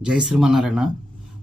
జై శ్రీమన్నారాయణ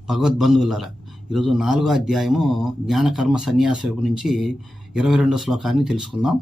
భగవద్బంధువులారా ఈరోజు నాలుగో అధ్యాయము జ్ఞానకర్మ సన్యాస నుంచి ఇరవై రెండో శ్లోకాన్ని తెలుసుకుందాం.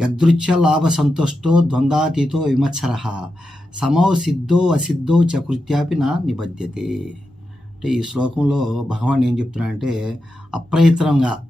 యదృచ్ఛ లాభ సంతుష్టో ద్వంద్వాతీతో విమత్సర సమో సిద్ధో అసిద్ధో చకృత్యాపి నా నిబద్ధ్యతే అంటే ఈ శ్లోకంలో భగవాన్ ఏం చెప్తున్నాడంటే అప్రయత్నంగా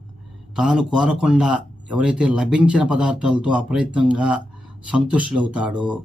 తాను కోరకుండా ఎవరైతే లభించిన పదార్థాలతో అప్రయత్నంగా సంతుష్టుడవుతాడో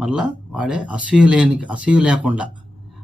మళ్ళా వాడే అసూయ లేని అసూయ లేకుండా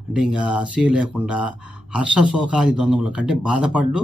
అంటే ఇంకా అసూయ లేకుండా హర్ష శోకాది ద్వంద్వములు అంటే బాధపడ్డు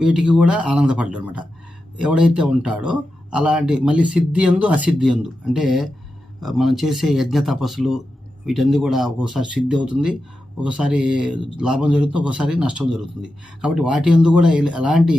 వీటికి కూడా ఆనందపడ్డు అనమాట ఎవడైతే ఉంటాడో అలాంటి మళ్ళీ సిద్ధి ఎందు అసిద్ధి ఎందు అంటే మనం చేసే యజ్ఞ తపస్సులు వీటన్నీ కూడా ఒక్కోసారి సిద్ధి అవుతుంది ఒకసారి లాభం జరుగుతుంది ఒక్కోసారి నష్టం జరుగుతుంది. కాబట్టి వాటి ఎందు కూడా ఎలాంటి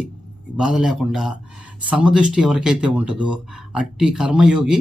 బాధ లేకుండా సమదృష్టి ఎవరికైతే ఉంటుందో అట్టి కర్మయోగి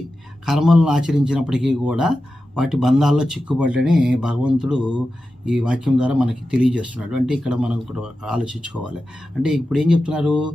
కర్మలను ఆచరించినప్పటికీ కూడా వాటి బంధాల్లో చిక్కుబడ్డనే భగవంతుడు ఈ వాక్యం ద్వారా మనకి తెలియజేస్తున్నాడు. అంటే ఇక్కడ మనం ఒకటి ఆలోచించుకోవాలి. అంటే ఇప్పుడు ఏం చెప్తున్నారు?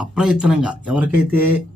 అప్రయత్నంగా ఎవరికైతే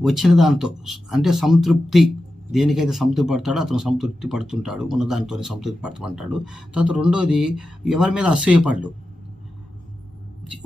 వచ్చిన దాంతో అంటే సంతృప్తి దేనికైతే సంతృప్తి పడతాడో అతను సంతృప్తి పడుతుంటాడు. ఉన్న దాంతో సంతృప్తి పడతామంటాడు. తర్వాత రెండోది ఎవరి మీద అసూయపడ్డు.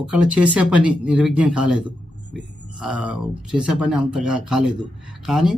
ఒకళ్ళు చేసే పని నిర్విఘ్నం కాలేదు. చేసే పని అంతగా కాలేదు. కానీ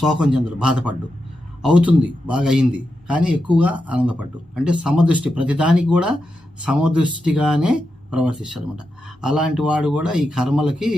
శోకం చెందడు బాధపడ్డు. అవుతుంది బాగా అయింది కానీ ఎక్కువగా ఆనందపడ్డు. అంటే సమదృష్టి ప్రతిదానికి కూడా సమదృష్టిగానే ప్రవర్తిస్తాడనమాట. అలాంటి వాడు కూడా ఈ కర్మలకి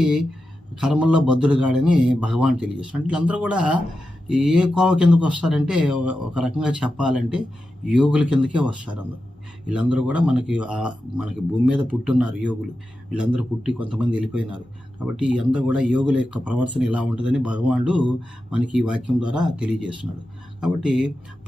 కర్మల్లో బద్ధుడుగాడని భగవాన్ తెలియజేస్తాడు అంటే వీళ్ళందరూ కూడా ఏ కోవ కిందకు వస్తారంటే ఒక- రకంగా చెప్పాలంటే యోగుల కిందకే వస్తారు అందరూ. వీళ్ళందరూ కూడా మనకి మనకి భూమి మీద పుట్టున్నారు యోగులు. వీళ్ళందరూ పుట్టి కొంతమంది వెళ్ళిపోయినారు. కాబట్టి ఈ అందరూ కూడా యోగుల యొక్క ప్రవర్తన ఎలా ఉంటుందని భగవానుడు మనకి ఈ వాక్యం ద్వారా తెలియజేస్తున్నాడు. కాబట్టి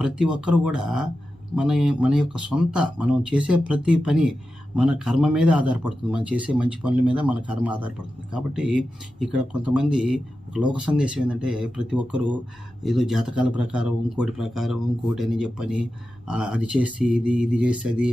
ప్రతి ఒక్కరు కూడా మన మన యొక్క సొంత మనం చేసే ప్రతి పని మన కర్మ మీద ఆధారపడుతుంది. మనం చేసే మంచి పనుల మీద మన కర్మ ఆధారపడుతుంది. కాబట్టి ఇక్కడ కొంతమంది ఒక లోక సందేశం ఏంటంటే ప్రతి ఒక్కరూ ఏదో జాతకాల ప్రకారం ఇంకోటి ప్రకారం ఇంకోటి అని చెప్పని అది చేసి ఇది ఇది చేసి అది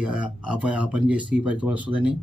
ఆ- ప- ఆ పని చేసి ఈ ఫలితం వస్తుందని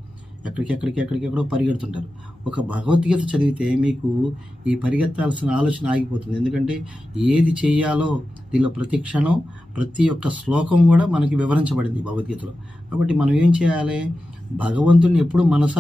ఎక్కడికి ఎక్కడికి ఎక్కడికి ఎక్కడో పరిగెడుతుంటారు. ఒక భగవద్గీత చదివితే మీకు ఈ పరిగెత్తాల్సిన ఆలోచన ఆగిపోతుంది. ఎందుకంటే ఏది చేయాలో దీనిలో ప్రతి క్షణం ప్రతి ఒక్క శ్లోకం కూడా మనకి వివరించబడింది భగవద్గీతలో. కాబట్టి మనం ఏం చేయాలి? భగవంతుని ఎప్పుడు మనస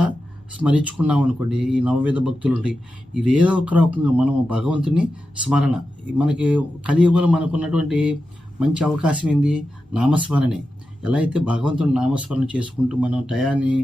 స్మరించుకున్నాం అనుకోండి. ఈ నవవేద భక్తులు ఉంటాయి. ఇది ఏదో ఒక రకంగా మనం భగవంతుని స్మరణ. మనకి కలియుగంలో మనకున్నటువంటి మంచి అవకాశం ఏంది? నామస్మరణే. ఎలా అయితే భగవంతుని నామస్మరణ చేసుకుంటూ మనం టయాన్ని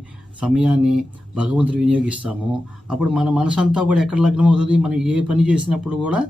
సమయాన్ని భగవంతుడు వినియోగిస్తామో అప్పుడు మన మనసంతా కూడా ఎక్కడ లగ్నం అవుతుంది మనం ఏ పని చేసినప్పుడు కూడా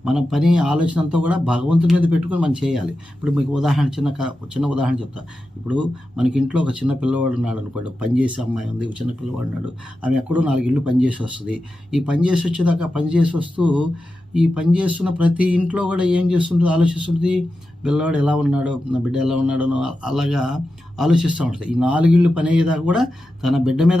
మన పని ఆలోచన అంతా కూడా భగవంతుని మీద పెట్టుకొని మనం చేయాలి. ఇప్పుడు మీకు ఉదాహరణ చిన్న చిన్న ఉదాహరణ చెప్తా. ఇప్పుడు మనకి ఇంట్లో ఒక చిన్న పిల్లవాడు ఉన్నాడు అనుకోండి. పని చేసే అమ్మాయి ఉంది. ఒక చిన్న పిల్లవాడు ఉన్నాడు. ఆమె ఎక్కడో నాలుగు ఇళ్ళు పనిచేసి వస్తుంది. ఈ పని చేసి వచ్చేదాకా పని చేసి వస్తూ ఈ పని చేస్తున్న ప్రతి ఇంట్లో కూడా ఏం చేస్తుంటుంది? ఆలోచిస్తుంటుంది. పిల్లవాడు ఎలా ఉన్నాడో? నా బిడ్డ ఎలా ఉన్నాడో? అలాగా ఆలోచిస్తూ ఉంటుంది. ఈ నాలుగిళ్ళు పని అయ్యేదాకా కూడా తన బిడ్డ మీద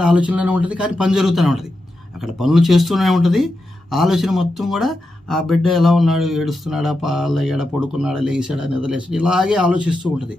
ఆలోచనలోనే ఉంటుంది. కానీ పని జరుగుతూనే ఉంటుంది. అక్కడ పనులు చేస్తూనే ఉంటుంది. ఆలోచన మొత్తం కూడా ఆ బిడ్డ ఎలా ఉన్నాడు ఏడుస్తున్నాడా పాలయ్యాడా పడుకున్నాడా లేచాడా నిద్రలేసాడు ఇలాగే ఆలోచిస్తూ ఉంటుంది.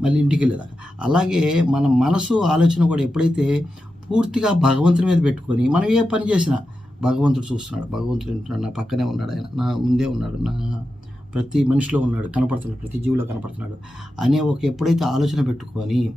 మళ్ళీ ఇంటికి వెళ్ళేదాకా. అలాగే మన మనసు ఆలోచన కూడా ఎప్పుడైతే పూర్తిగా భగవంతుని మీద పెట్టుకొని మనం ఏ పని చేసినా భగవంతుడు చూస్తున్నాడు భగవంతుడు వింటున్నాడు నా పక్కనే ఉన్నాడు ఆయన నా ముందే ఉన్నాడు నా ప్రతి మనిషిలో ఉన్నాడు కనపడుతున్నాడు ప్రతి జీవిలో కనపడుతున్నాడు అనే ఒక ఎప్పుడైతే ఆలోచన పెట్టుకొని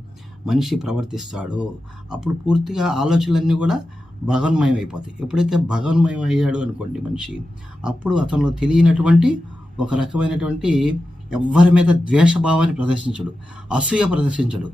మనిషి ప్రవర్తిస్తాడో అప్పుడు పూర్తిగా ఆలోచనలన్నీ కూడా భగవన్మయం అయిపోతాయి ఎప్పుడైతే భగవన్మయం అయ్యాడు అనుకోండి మనిషి అప్పుడు అతనిలో తెలియనటువంటి ఒక రకమైనటువంటి ఎవరి మీద ద్వేషభావాన్ని ప్రదర్శించడు అసూయ ప్రదర్శించడు.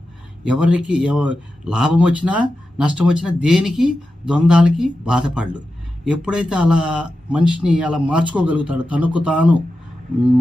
ఎవరికి ఎవ లాభం వచ్చినా నష్టం వచ్చినా దేనికి ద్వంద్వాలకి బాధపడడు. ఎప్పుడైతే అలా మనిషిని అలా మార్చుకోగలుగుతాడు తనకు తాను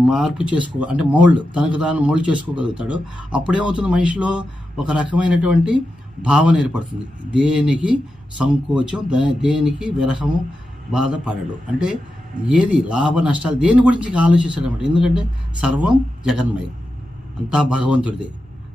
మార్పు చేసుకో అంటే మౌల్డ్ తనకు తాను మౌల్డ్ చేసుకోగలుగుతాడు అప్పుడేమవుతుంది మనిషిలో ఒక రకమైనటువంటి భావన ఏర్పడుతుంది. దేనికి సంకోచం దా- దేనికి విరహము బాధపడడు. అంటే ఏది లాభ నష్టాలు దేని గురించి ఇక ఎందుకంటే సర్వం జగన్మయం. అంతా భగవంతుడిదే.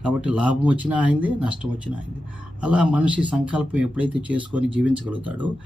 కాబట్టి లాభం వచ్చినా అయింది నష్టం వచ్చినా అయింది అలా మనిషి సంకల్పం ఎప్పుడైతే చేసుకొని జీవించగలుగుతాడో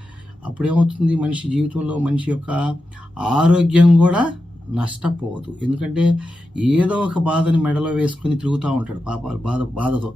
అప్పుడేమవుతుంది? మనిషి జీవితంలో మనిషి యొక్క ఆరోగ్యం కూడా నష్టపోవద్దు ఎందుకంటే ఏదో ఒక బాధని మెడలో వేసుకొని తిరుగుతూ ఉంటాడు పాపాలు బాధ బాధతో.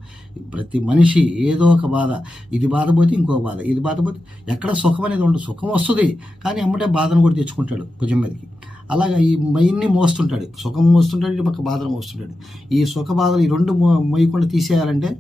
ప్రతి మనిషి ఏదో ఒక బాధ. ఇది బాధపోతే ఇంకో బాధ. ఇది బాధపోతే ఎక్కడ సుఖం అనేది ఉండదు. సుఖం వస్తుంది కానీ అమ్మటే బాధను కూడా తెచ్చుకుంటాడు భుజం మీదకి. అలాగా ఈ మైన్ని మోస్తుంటాడు. సుఖం మోస్తుంటాడు ఇటు పక్క బాధను మోస్తుంటాడు. ఈ సుఖ బాధలు ఈ రెండు మోయకుండా తీసేయాలంటే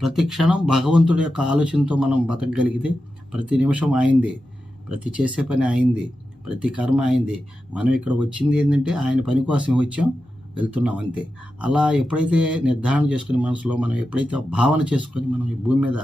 ప్రతి క్షణం భగవంతుడి యొక్క ఆలోచనతో మనం బతకగలిగితే ప్రతి నిమిషం ఆయింది. ప్రతి చేసే పని ఆయింది. ప్రతి కర్మ అయింది. మనం ఇక్కడ వచ్చింది ఏంటంటే ఆయన పని కోసం వచ్చాం వెళ్తున్నాం అంతే. అలా ఎప్పుడైతే నిర్ధారణ చేసుకుని మనసులో మనం ఎప్పుడైతే భావన చేసుకొని మనం ఈ భూమి మీద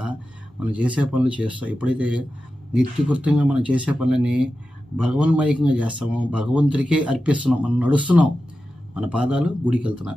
మనం చేసే పనులు చేస్తాం ఎప్పుడైతే నిత్యకృతంగా మనం చేసే పనులని భగవన్మయకంగా చేస్తామో భగవంతుడికే అర్పిస్తున్నాం మనం నడుస్తున్నాం మన పాదాలు గుడికి వెళ్తున్నాం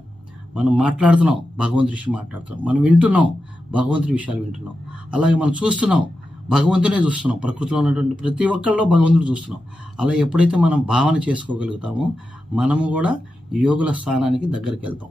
మనం మాట్లాడుతున్నాం భగవంతుడి విషయం మాట్లాడుతున్నాం. మనం వింటున్నాం భగవంతుడి విషయాలు వింటున్నాం. అలాగే మనం చూస్తున్నాం భగవంతునే చూస్తున్నాం. ప్రకృతిలో ఉన్నటువంటి ప్రతి ఒక్కరిలో భగవంతుడు చూస్తున్నాం. అలా ఎప్పుడైతే మనం భావన చేసుకోగలుగుతామో మనము కూడా యోగుల స్థానానికి దగ్గరికి వెళ్తాం.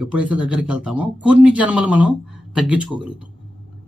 ఎప్పుడైతే దగ్గరికి వెళ్తామో కొన్ని జన్మలు మనం తగ్గించుకోగలుగుతాం.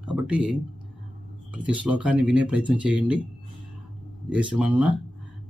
కాబట్టి ప్రతి శ్లోకాన్ని వినే ప్రయత్నం చేయండి. చేసి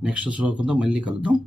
నెక్స్ట్ శ్లోకంతో మళ్ళీ కలుద్దాం.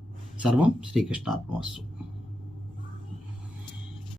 సర్వం శ్రీకృష్ణాత్మవస్తు